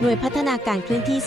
หน่วยพัฒนาการเคลื่อนที่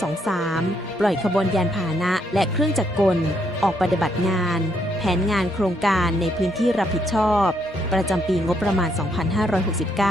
23 ปล่อยขบวนยานพาหนะและเครื่องจักรกล ออกปฏิบัติงาน แผนงานโครงการในพื้นที่รับผิดชอบ ประจำปีงบประมาณ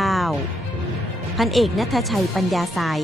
2569 พันเอกนัทชัยปัญญาใสย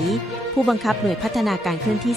ผู้บังคับหน่วยพัฒนาการเคลื่อนที่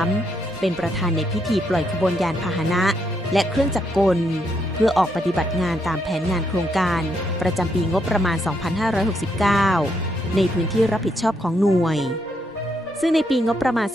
23 เป็นประธานในพิธีปล่อยขบวนยานพาหนะ และเครื่องจักรกล เพื่อออกปฏิบัติงานตามแผนงานโครงการ ประจำปีงบประมาณ 2569 ในพื้นที่รับผิดชอบของหน่วย ซึ่งในปีงบประมาณ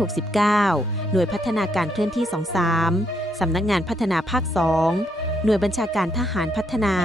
2569 หน่วยพัฒนาการเคลื่อนที่ 23 สำนักงานพัฒนาภาค 2 หน่วยบัญชาการทหารพัฒนา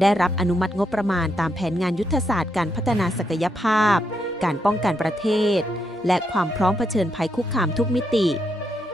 ได้รับอนุมัติงบประมาณตามแผนงานยุทธศาสตร์การพัฒนาศักยภาพ การป้องกันประเทศ และความพร้อมเผชิญภัยคุกคามทุกมิติ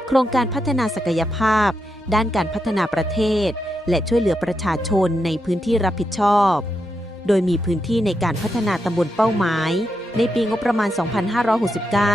โครงการพัฒนาศักยภาพ ด้านการพัฒนาประเทศ และช่วยเหลือประชาชนในพื้นที่รับผิดชอบ โดยมีพื้นที่ในการพัฒนาตำบลเป้าหมาย ในปีงบประมาณ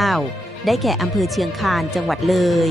2569 ได้แก่อำเภอเชียงคานจังหวัดเลย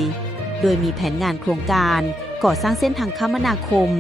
โดยมีแผนงานโครงการก่อสร้างเส้นทางคมนาคม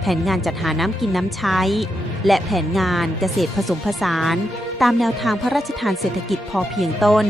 แผนงานจัดหาน้ำกินน้ำใช้ และแผนงานเกษตรผสมผสาน ตามแนวทางพระราชทานเศรษฐกิจพอเพียงต้น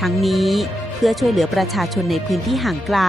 ทั้งนี้เพื่อช่วยเหลือประชาชนในพื้นที่ห่างไกล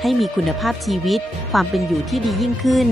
ให้มีคุณภาพชีวิต ความเป็นอยู่ที่ดียิ่งขึ้น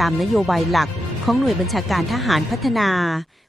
ตามนโยบายหลักของหน่วยบัญชาการทหารพัฒนา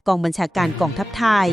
กองบัญชาการกองทัพไทย